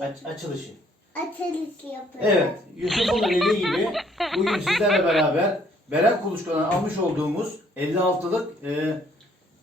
Aç- açılışı. atılışı yapıyor. Evet, Yusuf'un dediği gibi bugün sizlerle beraber Beren Kuluçka'dan almış olduğumuz 56'lık e,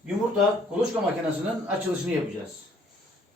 yumurta kuluçka makinesinin açılışını yapacağız.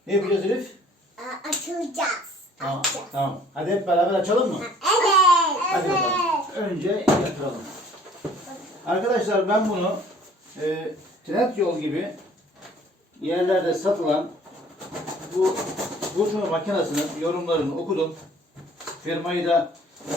Ne yapacağız Elif? Aa, açılacağız. Tamam, Açacağız. tamam. Hadi hep beraber açalım mı? Evet. Hadi evet. bakalım. Önce yatıralım. Arkadaşlar ben bunu e, Trendyol gibi yerlerde satılan bu kurşun makinesinin yorumlarını okudum. Firmayı da e,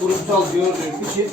kurumsal gördüğüm için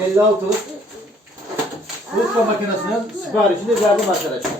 56'lık kurutma makinesinin siparişini verdim arkadaşlar.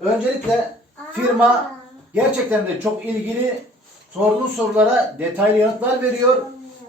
Öncelikle firma gerçekten de çok ilgili sorduğunuz sorulara detaylı yanıtlar veriyor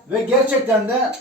ve gerçekten de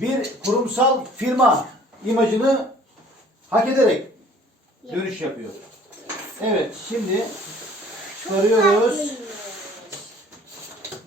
bir kurumsal firma imajını hak ederek dönüş yapıyor. Evet şimdi çıkarıyoruz.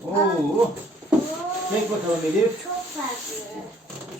Oo, çek bakalım Elif. Çok farklı.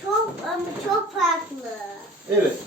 Çok ama çok farklı. Evet.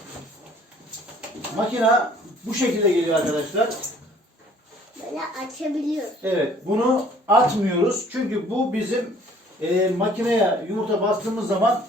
Makina bu şekilde geliyor arkadaşlar. Böyle açabiliyoruz. Evet, bunu atmıyoruz. Çünkü bu bizim e, makineye yumurta bastığımız zaman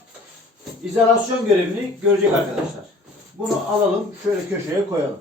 izolasyon görevini görecek arkadaşlar. Bunu alalım, şöyle köşeye koyalım.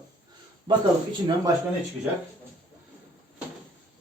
Bakalım içinden başka ne çıkacak.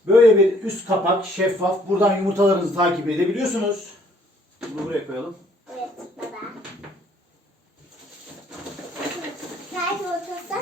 Böyle bir üst kapak, şeffaf. Buradan yumurtalarınızı takip edebiliyorsunuz. Bunu buraya koyalım. Evet baba.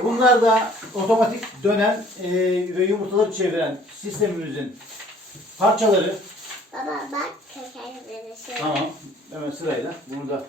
Bunlar da otomatik dönen e, ve yumurtaları çeviren sistemimizin parçaları. Baba bak kökenleri şey. Tamam. Hemen sırayla. Bunu da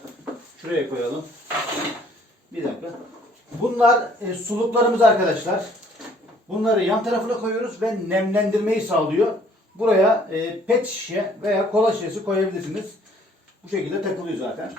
şuraya koyalım. Bir dakika. Bunlar e, suluklarımız arkadaşlar. Bunları yan tarafına koyuyoruz ve nemlendirmeyi sağlıyor. Buraya e, pet şişe veya kola şişesi koyabilirsiniz. Bu şekilde takılıyor zaten.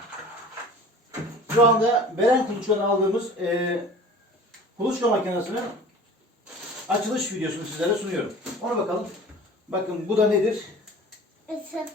Şu anda Beren Kuluçka'dan aldığımız e, kuluçka makinesinin açılış videosunu sizlere sunuyorum. Ona bakalım. Bakın bu da nedir? Isıtır.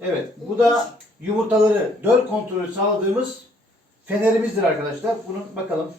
Evet, bu da yumurtaları döl kontrolü sağladığımız fenerimizdir arkadaşlar. Bunun bakalım.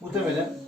Muhtemelen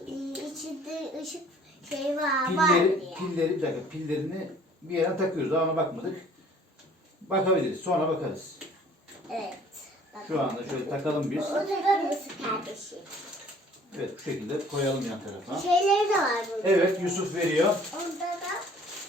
İçinde ışık şey var var pilleri, diye. pilleri bir dakika pillerini bir yere takıyoruz. Daha ona bakmadık. Bakabiliriz. Sonra bakarız. Evet. Bak. Şu anda şöyle takalım biz. O da kırmızı kardeşi. Evet bu şekilde koyalım yan tarafa. Şeyleri de var burada. Evet Yusuf veriyor. Onda da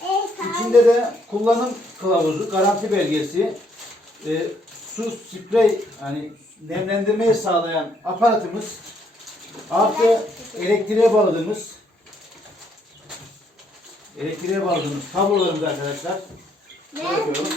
e, İçinde de kullanım kılavuzu, garanti belgesi, e, su sprey hani nemlendirmeyi sağlayan aparatımız artı elektriğe bağladığımız elektriğe bağladığımız kablolarımız arkadaşlar. çıktı.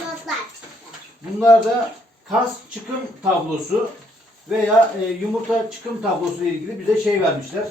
Bunlar da kas çıkım tablosu veya e, yumurta çıkım tablosu ile ilgili bize şey vermişler.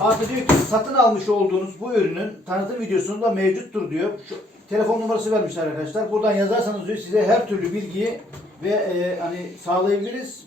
Artı diyor ki satın almış olduğunuz bu ürünün tanıtım videosunda mevcuttur diyor. Şu telefon numarası vermişler arkadaşlar. Buradan yazarsanız diyor size her türlü bilgiyi ve e, hani sağlayabiliriz.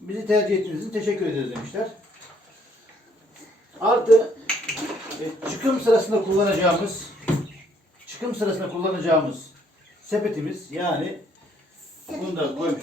Bizi tercih ettiğiniz için teşekkür ederiz demişler. Artı e, çıkım sırasında kullanacağımız çıkım sırasında kullanacağımız sepetimiz yani bunu da koymuş.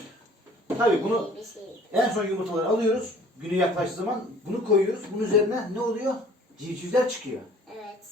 Tabii bunu şey. en son yumurtaları alıyoruz. Günü yaklaştığı zaman bunu koyuyoruz. Bunun üzerine ne oluyor? Civcivler çıkıyor. Evet.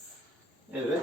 Evet.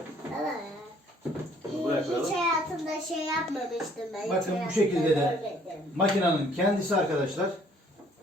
Bunu buraya koyalım. Hiç hayatımda şey yapmamıştım ben. Hiç Bakın bu hayatımda şekilde de görmedim. makinenin kendisi arkadaşlar.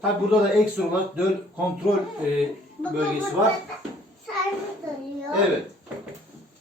Tabi burada da ekstra olarak döl kontrol e, bölgesi var. Evet.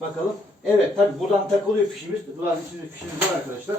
Bakalım. Evet tabi buradan takılıyor fişimiz. Buradan içinde fişimiz var arkadaşlar.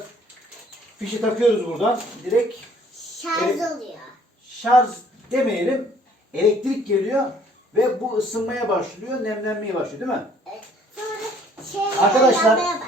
Fişi takıyoruz buradan. Direkt Şarj Evet. oluyor. şarj demeyelim. Elektrik geliyor ve bu ısınmaya başlıyor, nemlenmeye başlıyor değil mi? Evet. Sonra şey Arkadaşlar- yanmaya.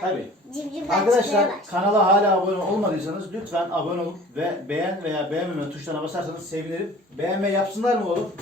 Tabii. Civcivler çıkmaya Arkadaşlar kanala hala abone olmadıysanız lütfen abone olup ve beğen veya beğenmeme tuşlarına basarsanız sevinirim. Beğenme yapsınlar mı oğlum?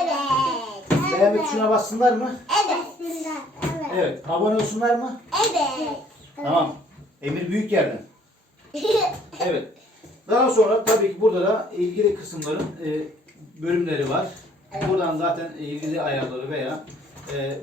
Evet. Beğenme tuşuna bassınlar mı? Evet. Evet. Evet. Abone olsunlar mı? Evet. Tamam. Emir büyük yerden. Evet. Daha sonra tabii ki burada da ilgili kısımların e, bölümleri var. Buradan zaten ilgili ayarları veya e,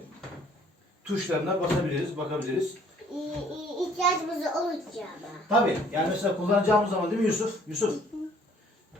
tuşlarına basabiliriz, bakabiliriz. İhtiyacımız olacağına. Tabii. Yani mesela kullanacağımız zaman değil mi Yusuf? Yusuf.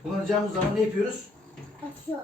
Kullanacağımız zaman ne yapıyoruz? Açıyor.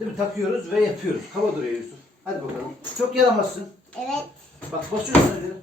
Değil mi? Takıyoruz ve yapıyoruz. Kaba duruyor Yusuf. Hadi bakalım. Çok yaramazsın. Evet. Bak basıyorsun hadi.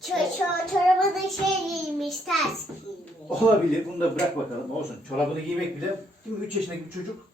Ço ço çorabı da şey giymiş, ters giymiş. Olabilir. Bunu da bırak bakalım. Olsun. Çorabını giymek bile değil mi? 3 yaşındaki bir çocuk.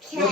Kel.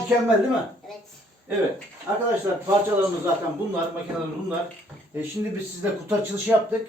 Mükemmel değil mi? Evet. Evet. Arkadaşlar parçalarımız zaten bunlar. Makineler bunlar. E, şimdi biz sizle kutu açılışı yaptık.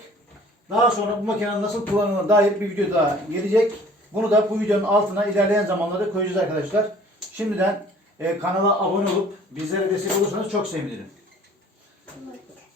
Daha sonra bu makinenin nasıl kullanıldığına dair bir video daha gelecek. Bunu da bu videonun altına ilerleyen zamanlarda koyacağız arkadaşlar. Şimdiden e, kanala abone olup bizlere destek olursanız çok sevinirim.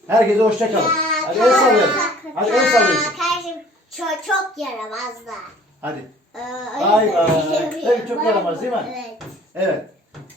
Herkese hoşça kalın. Hadi el sallayalım. Hadi el sallayalım. Kardeşim çok, çok yaramazlar. Hadi. Ee, Bay o bay. Tabii çok yaramaz değil mi? Evet. Evet.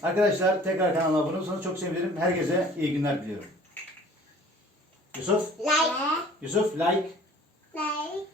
Arkadaşlar tekrar kanala abone olursanız çok sevinirim. Herkese iyi günler diliyorum. Yusuf. Like. Yusuf like. Like.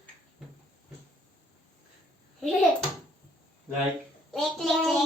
Like. Like, like.